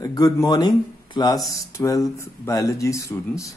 Good morning, class 12th biology students.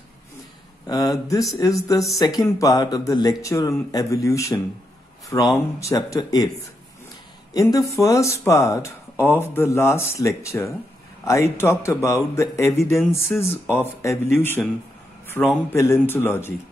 Uh, this is the second part of the lecture on evolution from chapter 8. In the first part of the last lecture, I talked about the evidences of evolution from paleontology,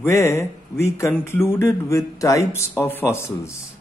where we concluded with types of fossils.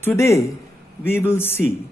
Today, we will see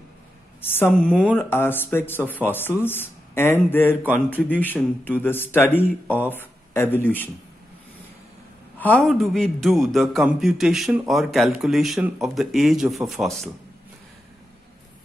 some more aspects of fossils and their contribution to the study of evolution. How do we do the computation or calculation of the age of a fossil?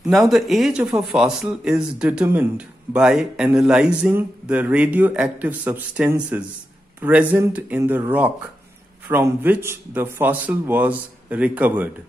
Now, the age of a fossil is determined by analyzing the radioactive substances present in the rock from which the fossil was recovered.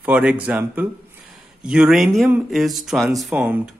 For example, uranium is transformed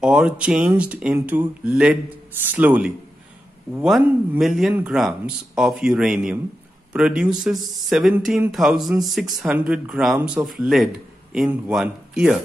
or changed into lead slowly. 1 million grams of uranium produces 17,600 grams of lead in one year.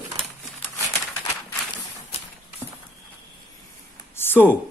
So,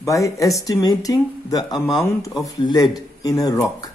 by estimating the amount of lead in a rock,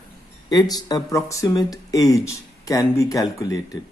its approximate age can be calculated.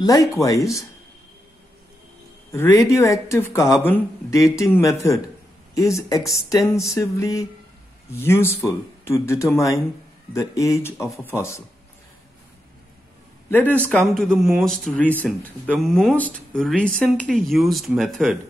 Likewise, radioactive carbon dating method is extensively useful to determine the age of a fossil. Let us come to the most recent. The most recently used method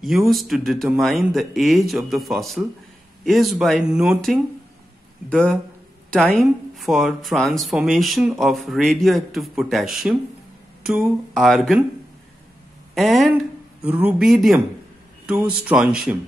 used to determine the age of the fossil is by noting the time for transformation of radioactive potassium to argon and rubidium to strontium.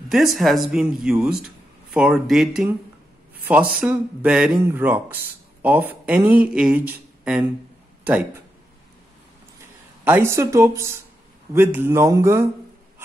This has been used for dating fossil bearing rocks of any age and type. Isotopes with longer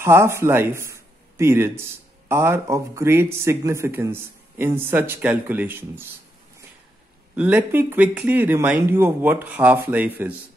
half life periods are of great significance in such calculations. Let me quickly remind you of what half life is.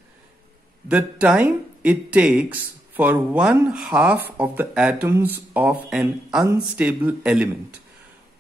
The time it takes for one half of the atoms of an unstable element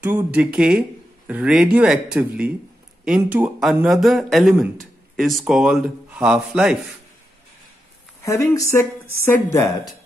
to decay radioactively into another element is called half life. Having said that,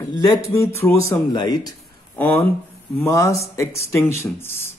let me throw some light on mass extinctions.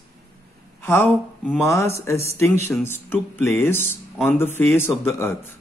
How mass extinctions took place on the face of the earth.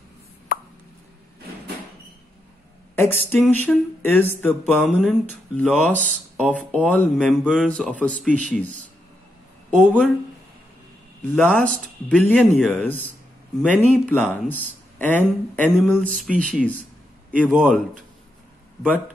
Extinction is the permanent loss of all members of a species. Over last billion years, many plants and animal species evolved but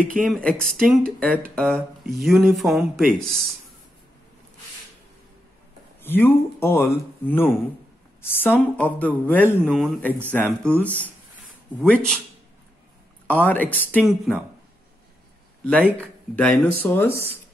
became extinct at a uniform pace. You all know some of the well known examples which are extinct now, like dinosaurs,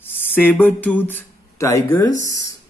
saber toothed tigers,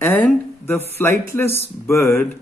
and the flightless bird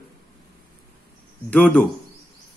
dodo,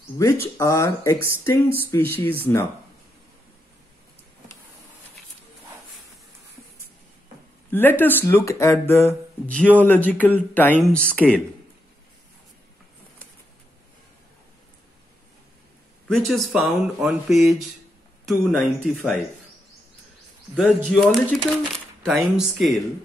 which are extinct species now. Let us look at the geological time scale, which is found on page 295. The geological time scale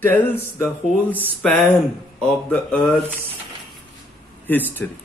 tells the whole span of the Earth's history.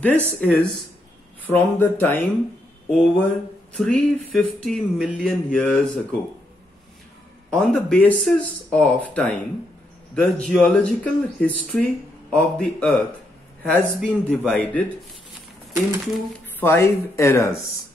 This is from the time over 350 million years ago. On the basis of time, the geological history of the earth has been divided into five eras,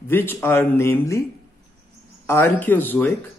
which are namely Archaeozoic,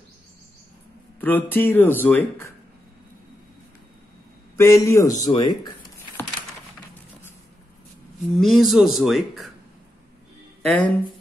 Proterozoic, Paleozoic, Mesozoic, and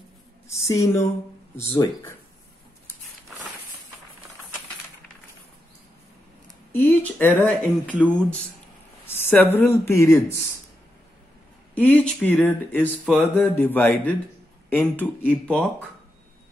Cenozoic. Each era includes several periods. Each period is further divided into epoch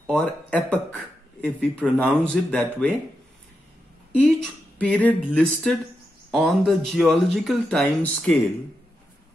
or epoch if we pronounce it that way. Each period listed on the geological time scale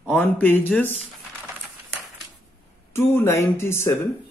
on pages 297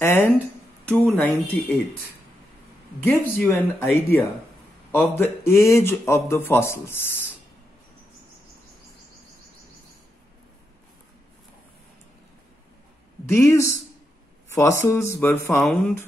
and 298 gives you an idea of the age of the fossils. These fossils were found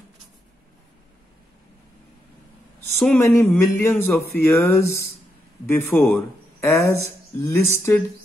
so many millions of years before as listed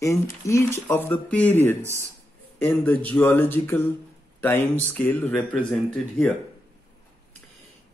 in each of the periods in the geological time scale represented here.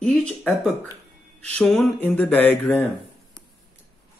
Each epoch shown in the diagram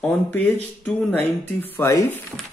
on page 295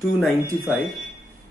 295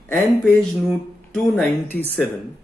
and page 297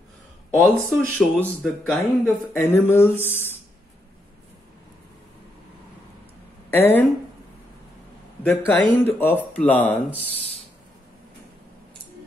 also shows the kind of animals and the kind of plants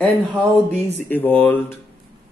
and how these evolved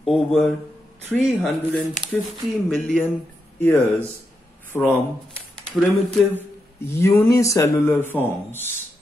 over 350 million years from primitive unicellular forms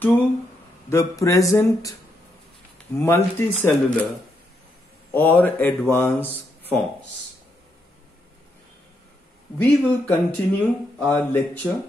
to the present multicellular or advanced forms. We will continue our lecture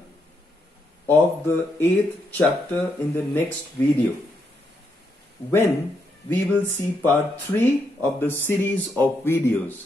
of the eighth chapter in the next video when we will see part 3 of the series of videos.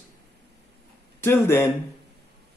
Till then,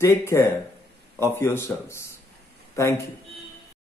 take care of yourselves. Thank you.